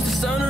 turns to